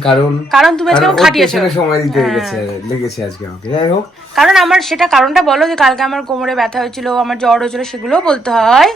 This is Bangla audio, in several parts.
কারণ কারণ তুমি আজকে খাটিয়েছো। সময় দিতে হ্যাঁ। গেছে লেগেছে আজকে আমাকে। যাই হোক। কারণ আমার সেটা কারণটা বলো যে কালকে আমার কোমরে ব্যথা হয়েছিল আমার জ্বর হয়েছিল সেগুলোও বলতে হয়।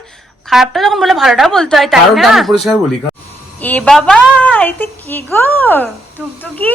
খারাপটা যখন বলে ভালোটাও বলতে হয় তাই না? আমি পরিষ্কার বলি এ বাবা এতে কি গো? টুকটুকি?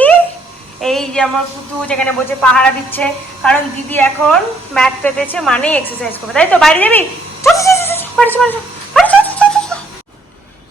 এই যে আমার পুতু যেখানে বসে পাহারা দিচ্ছে। কারণ দিদি এখন ম্যাট পেতেছে মানে এক্সারসাইজ করবে তাই তো? বাইরে যাবি।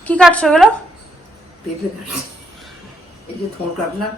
কি কাটছো এগুলো? পেঁপে কাটছি। এই যে থোড় কাটলাম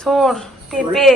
থোর পেঁপে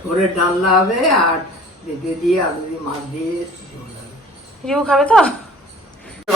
থোড়ে ডালনা হবে আর পেঁপে দিয়ে আলু দিয়ে মাছ দিয়ে রিউ খাবে তো?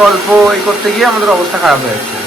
গল্প এই করতে গিয়ে আমাদের অবস্থা খারাপ হয়ে যাচ্ছে।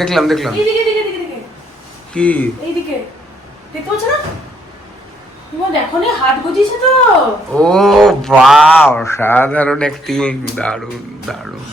দেখলাম দেখলাম। কি? এইদিকে। দেখতে পাচ্ছ না? ও সাধারণ দারুণ দারুণ।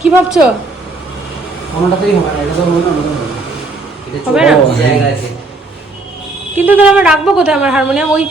কি ভাবছ? কোনোটাতেই হবে না এটা তো হবে না ওটা হবে না। এটা হবে না? জায়গা আছে। কিন্তু তাহলে আমরা রাখব কোথায়? আমার হারমোনিয়াম ওই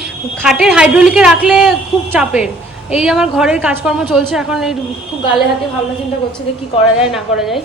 খাটের হাইড্রোলিকে রাখলে খুব চাপের। এই যে আমার ঘরের কাজকর্ম চলছে এখন এই খুব গালে হাতে ভাবনা চিন্তা করছে যে কি করা যায় না করা যায়।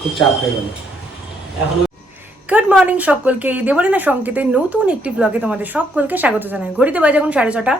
খুব চাপ হয়ে গেল। এখন গুড মর্নিং সকলকে। এই দেবলীনা সংকেতের নতুন একটি ব্লগে তোমাদের সকলকে স্বাগত জানাই। ঘড়িতে বাজে এখন সাড়ে ছটা।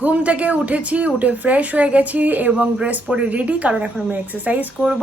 ঘুম থেকে উঠেছি উঠে ফ্রেশ হয়ে গেছি এবং ড্রেস পরে রেডি কারণ এখন আমি এক্সারসাইজ করব।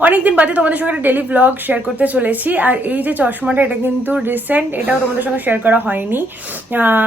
অনেকদিন বাদে তোমাদের সঙ্গে একটা ডেলি ব্লগ শেয়ার করতে চলেছি। আর এই যে চশমাটা, এটা কিন্তু রিসেন্ট এটাও তোমাদের সঙ্গে শেয়ার করা হয়নি।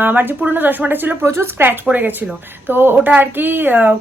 আমার যে পুরনো চশমাটা ছিল, প্রচুর স্ক্র্যাচ পড়ে গেছিল। তো ওটা আর কি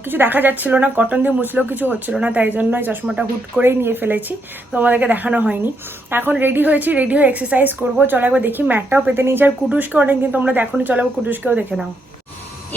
কিছু দেখা যাচ্ছিল না কটন দিয়ে মুছলেও কিছু হচ্ছিল না, তাই জন্য এই চশমাটা হুট করেই নিয়ে ফেলেছি। তোমাদেরকে দেখানো হয়নি। এখন রেডি হয়েছি রেডি হয়ে এক্সারসাইজ করব। চলো একবার দেখি ম্যাটটাও পেতে নিয়েছি। আর কুটুসকে অনেকদিন তোমরা দেখোনি, চলো একবার কুটুসকেও দেখে নাও।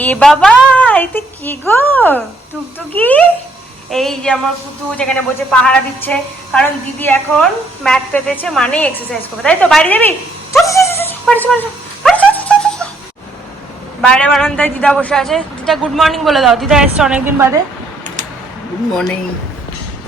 এ বাবা, এতে কি গো? টুকটুকি? এই যে আমার পুতু যেখানে বসে পাহারা দিচ্ছে কারণ দিদি এখন ম্যাট পেতেছে মানে এক্সারসাইজ করবে তাই তো? বাইরে যাবি। বাইরে বারান্দায় দিদা বসে আছে। দিদা গুড মর্নিং বলে দাও। দিদা এসছে অনেকদিন বাদে। গুড মর্নিং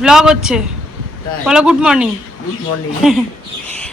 ব্লগ হচ্ছে। বলো গুড মর্নিং গুড মর্নিং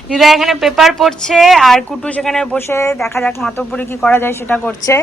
দিদা এখানে পেপার পড়ছে আর কুটু সেখানে বসে দেখা যাক মাতব্বরি কি করা যায় সেটা করছে।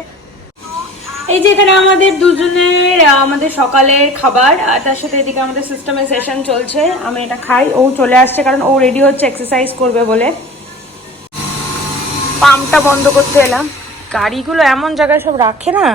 এই যে এখানে আমাদের দুজনের আমাদের সকালের খাবার আর তার সাথে এদিকে আমাদের সিস্টেমের সেশন চলছে। আমি এটা খাই ও চলে আসছে কারণ ও রেডি হচ্ছে এক্সারসাইজ করবে বলে। পাম্পটা বন্ধ করতে এলাম। গাড়িগুলো এমন জায়গায় সব রাখে না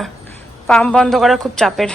পাম্প বন্ধ করা খুব চাপের।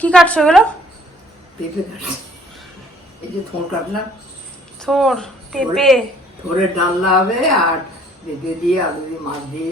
কি কাটছো এগুলো? পেঁপে কাটছি। এই যে থোড় কাটলাম। থোর পেঁপে। থোড়ে ডালনা হবে আর পেঁপে দিয়ে আলু দিয়ে মাছ দিয়ে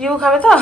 রিউ খাবে তো?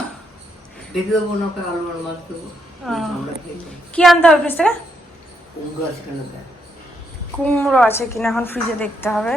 দেখে দেবো না ওকে আলু আর মাছ দেবো। আমরা কি আনতে হবে ফ্রিজ থেকে? কুমড়ো আছে কেন কুমড়ো আছে কিনা এখন ফ্রিজে দেখতে হবে।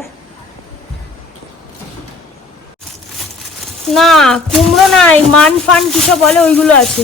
না কুমড়ো নাই মান ফান কিসব বলে ওইগুলো আছে।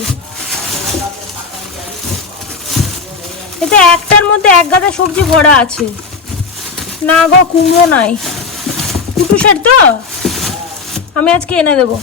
এতে একটার মধ্যে এক গাদা সবজি ভরা আছে। না গো কুমড়ো নাই। কুটুসের তো? আমি আজকে এনে দেবো।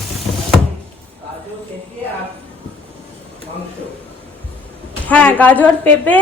হ্যাঁ গাজর পেঁপে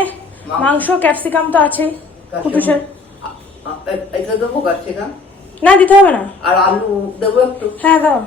মাংস ক্যাপসিকাম তো আছেই। এটা দেবো ক্যাপসিকাম? না দিতে হবে না। আর আলু দেবো একটু। হ্যাঁ দাও।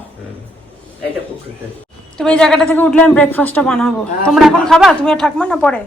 এটা কুটুসের তুমি এই জায়গাটা থেকে উঠলে আমি ব্রেকফাস্টটা বানাবো। তোমরা এখন খাবা? তুমি আর ঠাকমা না পরে?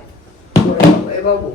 বাবু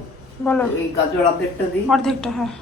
বলো। এই গাজর আর্ধেকটা দিই। অর্ধেকটা হ্যাঁ।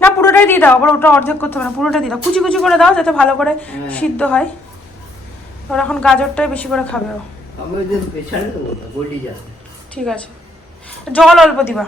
না পুরোটাই দিয়ে দাও আবার ওটা অর্ধেক করতে হবে না পুরোটা দিয়ে দাও। কুচি কুচি করে দাও যাতে ভালো করে সিদ্ধ হয়। ওর এখন গাজরটাই বেশি করে খাবে ও। ঠিক আছে। জল অল্প দিবা।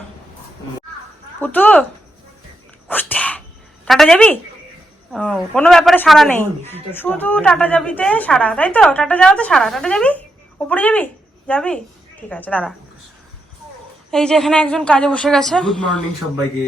পুতু উঠে। টাটা যাবি? ও কোনো ব্যাপারে সারা নেই। শুধু টাটা যাবিতে সারা তাই তো? টাটা যাওয়াতে সারা টাটা যাবি? উপরে যাবি? যাবি? ঠিক আছে দাঁড়া। এই যে এখানে একজন কাজে বসে গেছে। গুড মর্নিং সবাইকে।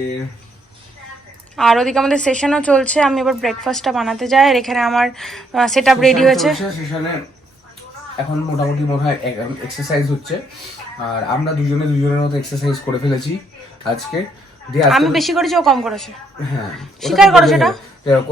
আর ওদিকে আমাদের সেশনও চলছে আমি এবার ব্রেকফাস্টটা বানাতে যাই আর এখানে আমার সেট আপ রেডি হয়েছে। এখন মোটামুটি মনে হয় এক্সারসাইজ হচ্ছে। আর আমরা দুজনে দুজনের মতো এক্সারসাইজ করে ফেলেছি আজকে। আমি বেশি করেছি ও কম করেছে। হ্যাঁ স্বীকার করো সেটা?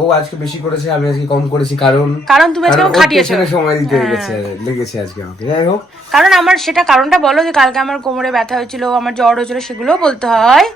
ও আজকে বেশি করেছে আমি আজকে কম করেছি কারণ কারণ তুমি আজকে খাটিয়েছো। সময় দিতে হ্যাঁ। গেছে লেগেছে আজকে আমাকে। যাই হোক কারণ আমার সেটা কারণটা বলো যে কালকে আমার কোমরে ব্যথা হয়েছিল আমার জ্বর হয়েছিল সেগুলোও বলতে হয়।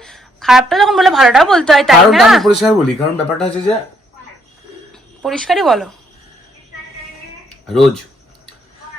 খারাপটা যখন বলে ভালোটাও বলতে হয় তাই না? আমি পরিষ্কার বলি কারণ ব্যাপারটা হচ্ছে যে পরিষ্কারই বলো। রোজ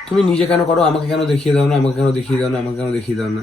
তুমি নিজে কেন করো আমাকে কেন দেখিয়ে দাও না আমাকে কেন দেখিয়ে দাও না আমাকে কেন দেখিয়ে দাও না?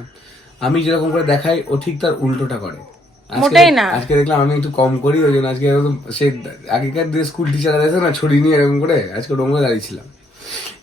আমি যেরকম করে দেখাই ও ঠিক তার উল্টোটা করে। আজকে- মোটেই না। আজকে দেখলাম আমি একটু কম করি ওই জন্য আজকে একদম সে আগেকার দিনে স্কুল টিচার আছে না ছড়ি নিয়ে এরকম করে আজকে ওরকম দাঁড়িয়েছিলাম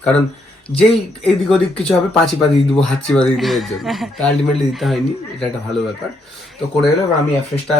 কারণ যেই এদিক ওদিক কিছু হবে পাঁচি পা দিয়ে দেবো হাত চিপা দিয়ে দেবো এর জন্য। তা আলটিমেটলি দিতে হয়নি এটা একটা ভালো ব্যাপার। তো করে এলো এবার আমি অ্যাফ্রেশটা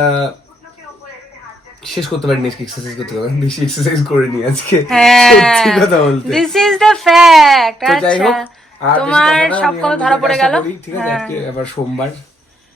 শেষ করতে পারিনি আজকে এক্সারসাইজ করতে বেশি এক্সারসাইজ করিনি আজকে হ্যাঁ। সত্যি কথা বলতে। দিস ইজ দ্য ফ্যাক্ট তো যাই হোক আচ্ছা তোমার সব কথা ধরা পড়ে গেল? ঠিক আছে আজকে আবার সোমবার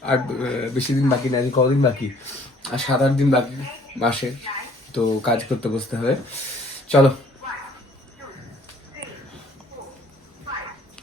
আর বেশি দিন বাকি না কদিন বাকি? আর সাত আট দিন বাকি মাসে তো কাজ করতে বসতে হবে। চলো।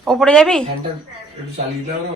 ওপরে যাবি? একটু চালিয়ে দাও। না।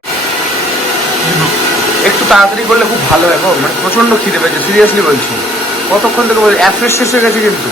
একটু তাড়াতাড়ি করলে খুব ভালো হয় মানে প্রচণ্ড খিদে পেয়েছে সিরিয়াসলি বলছি। কতক্ষণ থেকে বলছি? অ্যাফ্রেশ শেষ হয়ে গেছে কিন্তু।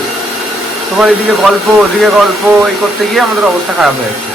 তোমার এদিকে গল্প ওদিকে গল্প এই করতে গিয়ে আমাদের অবস্থা খারাপ হয়ে যাচ্ছে।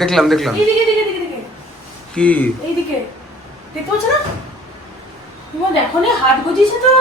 দেখলাম দেখলাম। কি? এইদিকে। দেখতে পাচ্ছ না? তোমার দেখো নি হাত গজিয়েছে তো।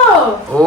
ও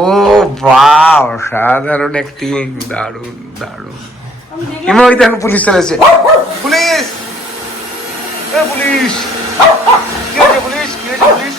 বাও সাধারণ অ্যাক্টিং দারুণ দারুণ। ওই দেখো পুলিশ চলেছে পুলিশ! এ পুলিশ! কি হয়েছে পুলিশ? কি হয়েছে পুলিশ?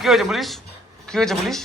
কি হয়েছে পুলিশ? কি হয়েছে পুলিশ?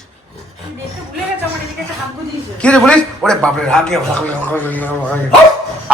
দেখতে ভুলে গেছে আমার এদিকে একটা হাত গজিয়েছে কি হয়েছে পুলিশ ওরে বাপরে রাগে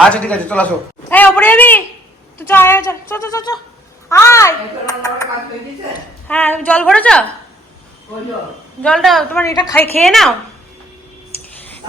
আচ্ছা ঠিক আছে চলে আসো। এই ওপরে যাবি? তুই চ আয় চল চ চ চ চ। আয়। হয়ে হ্যাঁ জল ভরেছ। জলটা তোমার এটা খাই খেয়ে নাও।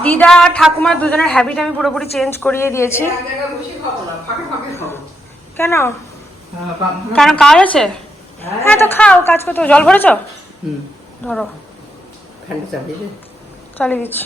দিদা আর ঠাকুমার দুজনের হ্যাবিট আমি পুরোপুরি চেঞ্জ করিয়ে দিয়েছি। কেন? কারণ কাজ আছে? হ্যাঁ তো খাও, কাজ করতে জল ভরেছ? ধরো। চালিয়ে দিচ্ছি।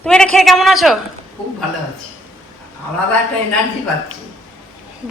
তুমি এটা খেয়ে কেমন আছো? খুব ভালো আছে আলাদা একটা এনার্জি পাচ্ছি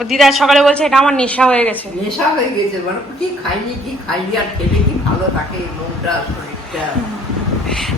দিদা সকালে বলছে এটা আমার নেশা হয়ে গেছে। নেশা হয়ে গেছে মানে কি খাইনি কি খাইনি, আর খেলে কি ভালো থাকে মনটা, শরীরটা?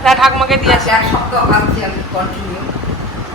তা ঠাকুমাকে দিয়েছে। আচ্ছা এক সপ্তাহ খাচ্ছি আমি কন্টিনিউ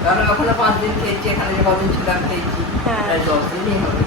কারণ ওখানে পাঁচ দিন খেয়েছি এখানে যে কদিন ছিলাম খেয়েছি হ্যাঁ। প্রায় দশ দিনই হবে।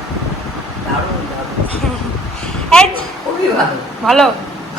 দারুণ দারুণ। খুবই ভালো। ভালো।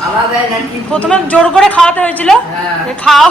আলাদা এনার্জি প্রথমে জোর করে খাওয়াতে হয়েছিল। হ্যাঁ। খাও।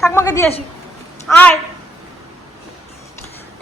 ঠাকুমাকে দিয়ে আসি। আয়।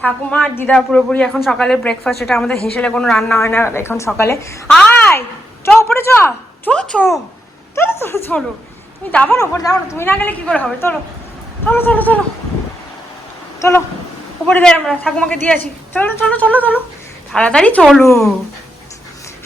ঠাকুমা আর দিদা পুরোপুরি এখন সকালে ব্রেকফাস্ট এটা আমাদের হেসেলে কোনো রান্না হয় না এখন সকালে। আয়। চ উপরে চ। চ চ। চলো চলো। তুমি যাব না উপরে যাব না। তুমি না গেলে কি করে হবে? চলো। চলো চলো চলো। চলো উপরে যাই আমরা, ঠাকুমাকে দিয়ে আসি। চলো চলো চলো চলো। তাড়াতাড়ি চলো।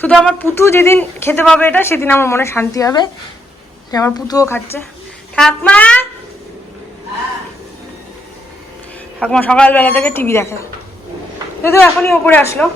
শুধু আমার পুতু যেদিন খেতে পাবে এটা, সেদিন আমার মনে শান্তি হবে। যে আমার পুতুও খাচ্ছে। ঠাকমা! ঠাকুমা সকালবেলা থেকে টিভি দেখে। দিদু এখনই ওপরে আসলো।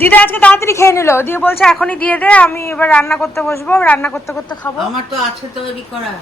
দিদা আজকে তাড়াতাড়ি খেয়ে নিল। দিয়ে বলছে এখনই দিয়ে দে আমি এবার রান্না করতে বসবো রান্না করতে করতে খাব। আমার তো আছে তৈরি করা।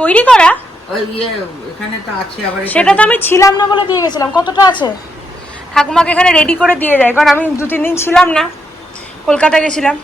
তৈরি করা? ওই ইয়ে এখানে তো আছে আবার সেটা তো আমি ছিলাম না বলে দিয়ে গেছিলাম। কতটা আছে? ঠাকুমাকে এখানে রেডি করে দিয়ে যায় কারণ আমি দু তিন দিন ছিলাম না। কলকাতা গেছিলাম।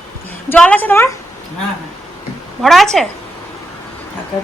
জল আছে তোমার? হ্যাঁ হ্যাঁ। ভরা আছে?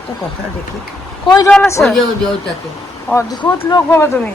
তো কথা দেখি। কই জল আছে? অদ্ভুত লোক বাবা তুমি।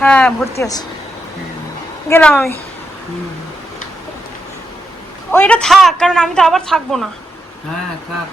হ্যাঁ ভর্তি আছে। গেলাম আমি। ও এটা থাক কারণ আমি তো আবার থাকব না। হ্যাঁ থাক।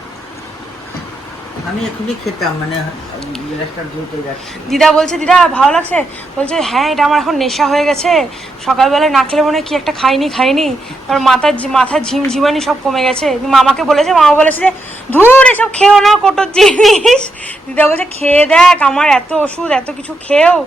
আমি এখনই খেতাম মানে যাচ্ছি। দিদা বলছে দিদা ভালো লাগছে? বলছে হ্যাঁ এটা আমার এখন নেশা হয়ে গেছে। সকালবেলায় না খেলে মনে হয় কি একটা খাইনি খাইনি। তার মাথার মাথার ঝিমঝিমানি সব কমে গেছে। মামাকে বলেছে মামা বলেছে যে ধুর এসব খেও না কোটোর জিনিস। দিদা বলছে খেয়ে দেখ আমার এত ওষুধ এত কিছু খেয়েও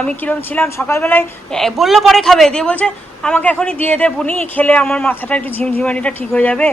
আমি কিরম ছিলাম। সকালবেলায় বলল পরে খাবে দিয়ে বলছে আমাকে এখনই দিয়ে দে বুনি খেলে আমার মাথাটা একটু ঝিমঝিমানিটা ঠিক হয়ে যাবে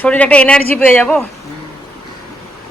শরীরে একটা এনার্জি পেয়ে যাব।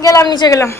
গেলাম নিচে গেলাম।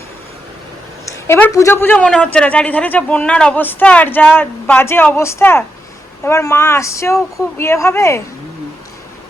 এবার পুজো পুজো মনে হচ্ছে না চারিধারে যা বন্যার অবস্থা আর যা বাজে অবস্থা এবার মা আসছেও খুব ইয়ে ভাবে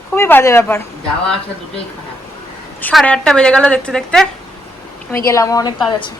খুবই বাজে ব্যাপার। যাওয়া আসা দুটোই খারাপ। সাড়ে আটটা বেজে গেল দেখতে দেখতে। আমি গেলাম অনেক কাজ আছে।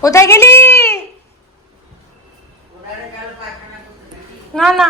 কোথায় গেলি? না না।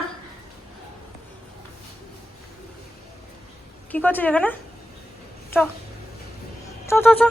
কি করছিস এখানে? চ। চ চ চ।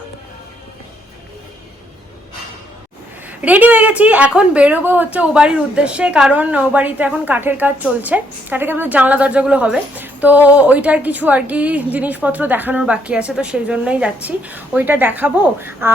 রেডি হয়ে গেছি, এখন বেরোবো হচ্ছে ও বাড়ির উদ্দেশ্যে, কারণ ও বাড়িতে এখন কাঠের কাজ চলছে। কাঠের কাজ জানলা দরজাগুলো হবে। তো ওইটার কিছু আর কি জিনিসপত্র দেখানোর বাকি আছে, তো সেই জন্যই যাচ্ছি। ওইটা দেখাবো,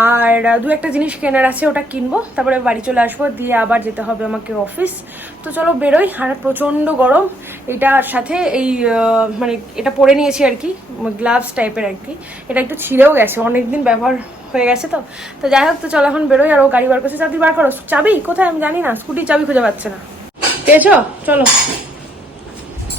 আর দু একটা জিনিস কেনার আছে, ওটা কিনবো। তারপরে বাড়ি চলে আসব, দিয়ে আবার যেতে হবে আমাকে অফিস তো চলো বেরোই, আর প্রচণ্ড গরম। এটার সাথে এই মানে এটা পরে নিয়েছি আর কি গ্লাভস টাইপের আর কি। এটা একটু ছিঁড়েও গেছে, অনেকদিন ব্যবহার হয়ে গেছে তো। তো যাই হোক তো চলো এখন বেরোই আর ও গাড়ি বার করছে। চাবি বার করো। চাবি? কোথায় আমি জানি না। স্কুটি চাবি খুঁজে পাচ্ছে না। পেয়েছ? চলো।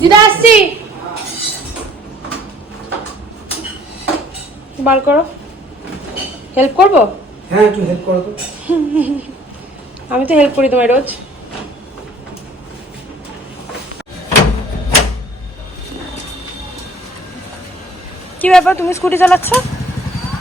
দিদা আসছি। বার করো। হেল্প করব? হ্যাঁ একটু হেল্প করো তো। আমি তো হেল্প করি তোমায় রোজ। কি ব্যাপার? তুমি স্কুটি চালাচ্ছ?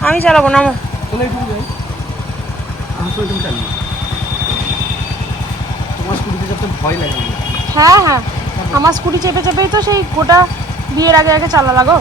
আমি চালাবো না আমার একটু যাই আমার তো একদম চালিয়ে তোমার স্কুটিতে যাতে ভয় লাগে হ্যাঁ হ্যাঁ। আমার স্কুটি চেপে চেপেই তো সেই গোটা বিয়ের আগে আগে চালা লাগো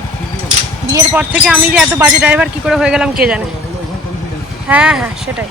বিয়ের পর থেকে আমি যে এত বাজে ড্রাইভার কি করে হয়ে গেলাম কে জানে? হ্যাঁ হ্যাঁ সেটাই।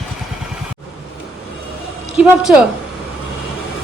কি ভাবছ?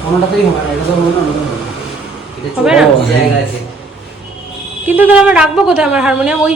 কোনোটাতেই হবে না এটা না? জায়গা আছে। কিন্তু তাহলে আমরা রাখব কোথায়? আমার হারমোনিয়াম ওই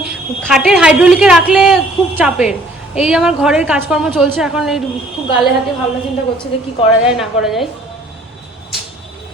খাটের হাইড্রোলিকে রাখলে খুব চাপের। এই যে আমার ঘরের কাজকর্ম চলছে এখন এই খুব গালে হাতে ভাবনা চিন্তা করছে যে কি করা যায় না করা যায়।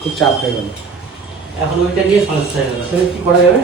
খুব চাপ হয়ে গেল। এখন ওইটা নিয়ে সমস্যা হয়ে গেল। তাহলে কি করা যাবে?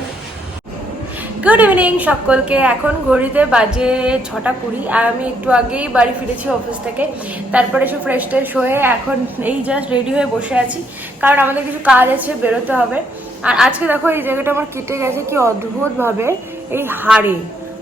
গুড ইভিনিং সকলকে এখন ঘড়িতে বাজে ছটা কুড়ি। আর আমি একটু আগেই বাড়ি ফিরেছি অফিস থেকে। তারপরে এসে ফ্রেশ ট্রেশ হয়ে এখন এই জাস্ট রেডি হয়ে বসে আছি। কারণ আমাদের কিছু কাজ আছে বেরোতে হবে। আর আজকে দেখো এই জায়গাটা আমার কেটে গেছে কি অদ্ভুতভাবে। এই হাড়ে।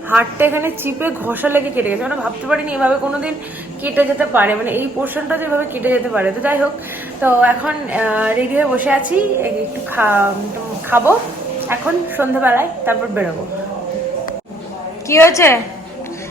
হাড়টা এখানে চিপে ঘষা লেগে কেটে গেছে। মানে ভাবতে পারিনি এভাবে কোনোদিন কেটে যেতে পারে। মানে এই পোর্শনটা যেভাবে কেটে যেতে পারে। তো যাই হোক, তো এখন রেডি হয়ে বসে আছি। একটু খা- খাব। এখন সন্ধ্যাবেলায় তারপর বেরোবো। কি হয়েছে?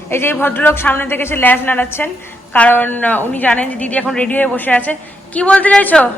এই যে এই ভদ্রলোক সামনে থেকে এসে ল্যাস নাড়াচ্ছেন। কারণ উনি জানেন যে দিদি এখন রেডি হয়ে বসে আছে। কি বলতে চাইছো?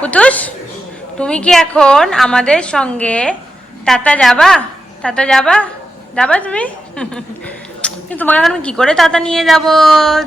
কুতুস, তুমি কি এখন আমাদের সঙ্গে টাটা যাবা? টাটা যাবা? যাবা তুমি? তোমাকে আমি কি করে টাটা নিয়ে যাব?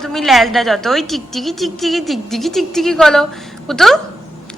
তুমি ল্যাসটা যতই টিকটিকি টিকটিকি টিকটিকি টিকটিকি করো। কুতু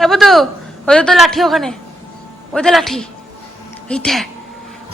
এ বুতু ওই তো লাঠি ওখানে। ওই তো লাঠি। ওইটা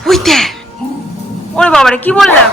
ওইটা ওরে বাবারে কি বললাম?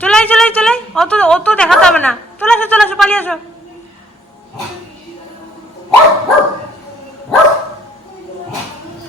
চলে আয়, চলে আয়, চলে অত অত দেখাতে হবে না। চলে আসো চলে আসো পালিয়ে আসো।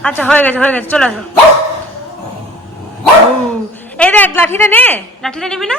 আচ্ছা হয়ে গেছে হয়ে গেছে চলে আসো। এই লাঠিটা নে, লাঠিটা নিবি না?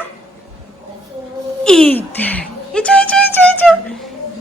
এই দেখ এচো এচো এচো এচো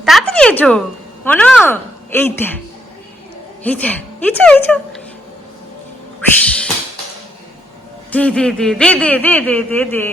তাড়াতাড়ি এচো মনো, এই দেখ এই দেখ এচো এচো দে দে দে দে দে দে দে দে।